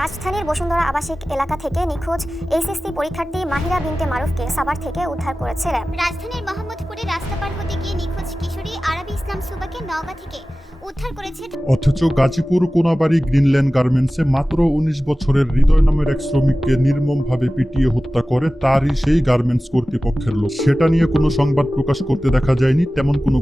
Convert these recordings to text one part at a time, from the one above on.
রাজধানীর বসুন্ধরা আবাসিক এলাকা থেকে নিখোঁজ এইচএসসি পরীক্ষার্থী মাহিরা বিনতে মারুফকে সাভার থেকে উদ্ধার করেছে র্যাব। রাজধানীর মোহাম্মদপুরে রাস্তা পার হতে গিয়ে নিখোঁজ কিশোরী আরবি ইসলাম সুবাকে নওগাঁ থেকে উদ্ধার করেছে অথচ গাজীপুর কোনাবাড়ি গ্রিনল্যান্ড গার্মেন্টসে মাত্র উনিশ বছরের হৃদয় নামের এক শ্রমিককে নির্মমভাবে পিটিয়ে হত্যা করে তারই সেই গার্মেন্টস কর্তৃপক্ষের লোক। সেটা নিয়ে কোনো সংবাদ প্রকাশ করতে দেখা যায়নি তেমন কোনো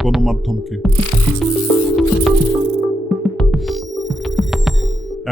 গণমাধ্যমকে।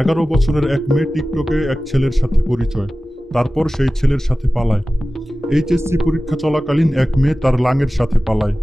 এগারো বছরের এক মেয়ে টিকটকে এক ছেলের সাথে পরিচয়। তারপর সেই ছেলের সাথে পালায়। এইচএসসি পরীক্ষা চলাকালীন এক মেয়ে তার লাঙের সাথে পালায়।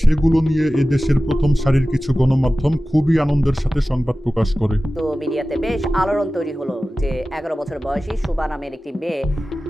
সেগুলো নিয়ে এদেশের প্রথম সারির কিছু গণমাধ্যম খুবই আনন্দের সাথে সংবাদ প্রকাশ করে। তো মিডিয়াতে বেশ আলোড়ন তৈরি হলো যে এগারো বছর বয়সী সুবা নামের একটি মেয়ে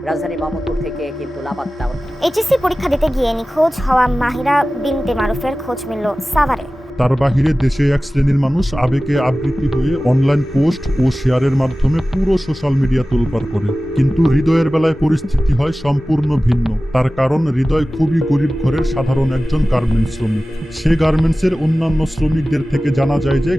রাজধানী মোহাম্মদপুর থেকে কিন্তু লাপাত্তা। এইচএসসি পরীক্ষা দিতে গিয়ে নিখোঁজ হওয়া মাহিরা বিনতে মারুফের খোঁজ মিলল সাভারে। তার বাহিরে দেশে এক শ্রেণির মানুষ আবেগে আবৃত্তি হয়ে অনলাইন পোস্ট ও শেয়ারের মাধ্যমে পুরো সোশ্যাল মিডিয়া তোলপাড় করে। কিন্তু হৃদয়ের বেলায় পরিস্থিতি হয় সম্পূর্ণ ভিন্ন। তার কারণ, হৃদয় খুবই গরিব ঘরের সাধারণ একজন গার্মেন্টস শ্রমিক। সে গার্মেন্টসের অন্যান্য শ্রমিকদের থেকে জানা যায় যে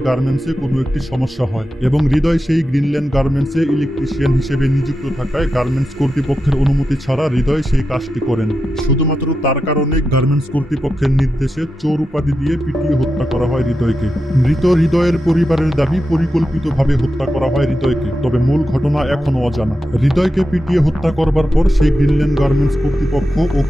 গার্মেন্টসে কোনো একটি সমস্যা হয় এবং হৃদয় সেই গ্রিনল্যান্ড গার্মেন্টসে ইলেকট্রিশিয়ান হিসেবে নিযুক্ত থাকায় গার্মেন্টস কর্তৃপক্ষের অনুমতি ছাড়া হৃদয় সেই কাজটি করেন। শুধুমাত্র তার কারণে গার্মেন্টস কর্তৃপক্ষের নির্দেশে চোর উপাধি দিয়ে পিটিয়ে হত্যা করা হয় হৃদয়কে। মৃত হৃদয়ের পরিবারের দাবি পরিকল্পিতভাবে হত্যা করা হয় হৃদয়কে। তবে মূল ঘটনা এখনও অজানা। হৃদয়কে পিটিয়ে হত্যা করবার পর সেই গ্রিনল্যান্ড গার্মেন্টস কর্তৃপক্ষ ও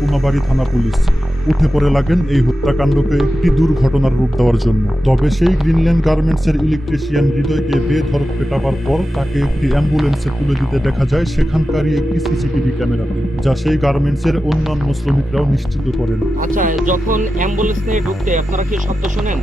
কুমাবাড়ি থানা পুলিশ। উঠে পড়ে লাগেন এই হত্যাকাণ্ডকে একটি দুর্ঘটনার রূপ দেওয়ার জন্য। তবে সেই গ্রিনল্যান্ড গার্মেন্টসের ইলেকট্রিশিয়ান হৃদয়কে বেধরক পেটাবার পর তাকে একটি অ্যাম্বুলেন্সে তুলে দিতে দেখা যায় সেখানকারই একটি সিসিটিভি ক্যামেরাতে, যা সেই গার্মেন্টসের অন্যান্য শ্রমিকরাও নিশ্চিত করেন। আচ্ছা যখন অ্যাম্বুলেন্স নিয়ে ঢুকতে, আপনারা কি শব্দ শোনেন?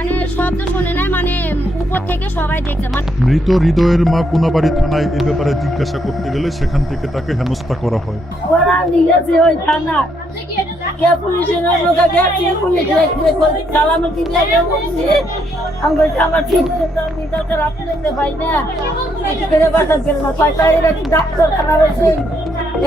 মানে শব্দ শুনে নাই মানে উপর থেকে সবাই দেখছে। মানে মৃত হৃদয়ের মা কোনাবাড়ি থানায় এ ব্যাপারে জিজ্ঞাসা করতে গেলে সেখান থেকে তাকে হেনস্থা করা হয়। ওরা নিয়ে গেছে ওই থানা কে পুলিশের লোক গেছে পুলিশ সালামে কি লাগে বলছি আমি বলছি আমার ঠিক আমি ডাক্তার আপনি দেখতে পাই না। এখানে বাসা গেল না। পয়সা এরা কি ডাক্তার রয়েছে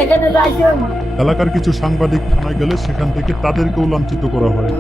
এখানে যাইছেন এলাকার কিছু সাংবাদিক থানায় গেলে সেখান থেকে তাদেরকেও লাঞ্ছিত করা হয়।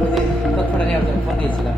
তৎক্ষণাৎ নেওয়ার জন্য ফোন দিয়েছিলাম।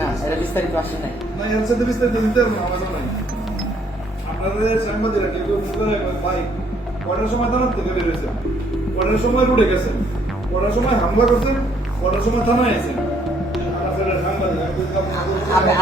না এটা বিস্তারিত আসে নাই। না এর সাথে বিস্তারিত দিতে হবে আমাদের নাই। আপনাদের সাংবাদিকরা কেউ কটার সময় থানার থেকে বেরিয়েছেন কটার সময় উঠে গেছেন। কটার সময় হামলা করছেন কটার সময় থানায় আছেন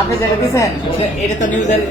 আপনি যেটা দিচ্ছেন এটা তো নিউজের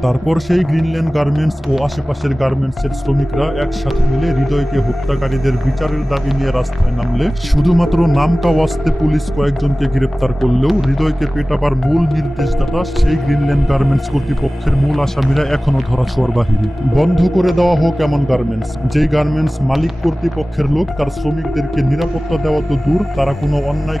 তারপর সেই গ্রিনল্যান্ড গার্মেন্টস ও আশেপাশের গার্মেন্টসের শ্রমিকরা একসাথে মিলে হৃদয়কে হত্যাকারীদের বিচারের দাবি নিয়ে রাস্তায় নামলে। শুধুমাত্র নামকা ওয়াস্তে পুলিশ কয়েকজনকে গ্রেপ্তার করলেও হৃদয়কে পেটাবার মূল নির্দেশদাতা সেই গ্রিনল্যান্ড গার্মেন্টস কর্তৃপক্ষের মূল আসামিরা এখনও ধরাছোঁয়ার বাহিরে। বন্ধ করে দেওয়া হোক এমন গার্মেন্টস যেই গার্মেন্টস মালিক কর্তৃপক্ষের লোক, তার শ্রমিকদেরকে নিরাপত্তা দেওয়া তো দূর, তারা কোনো অন্যায়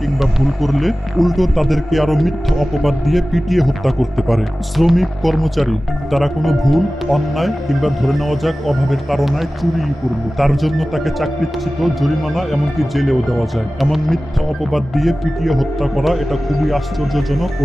কিংবা ভুল করলে উল্টো তাদেরকে আরও মিথ্যা অপবাদ দিয়ে পিটিয়ে হত্যা করতে পারে। শ্রমিক কর্মচারী তারা কোনো ভুল, অন্যায় কিংবা ধরে নেওয়া যাক অভাবের তাড়নায় চুরি করল। তার জন্য তাকে চাকরিচ্যুত জরিমানা এমনকি জেলেও দেওয়া যায়। এমন মিথ্যা অপবাদ দিয়ে পিটিয়ে হত্যা করা এটা খুবই আশ্চর্যজনক ও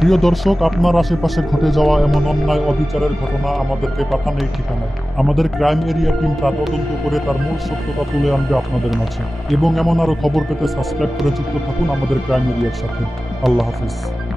প্রিয় দর্শক, আপনার আশেপাশে ঘটে যাওয়া এমন অন্যায় অবিচারের ঘটনা আমাদেরকে পাঠান এই ঠিকানায় আমাদের ক্রাইম এরিয়া টিম তা তদন্ত করে তার মূল সত্যতা তুলে আনবে আপনাদের মাঝে। এবং এমন আরও খবর পেতে সাবস্ক্রাইব করে যুক্ত থাকুন আমাদের ক্রাইম এরিয়ার সাথে। আল্লাহ হাফিজ।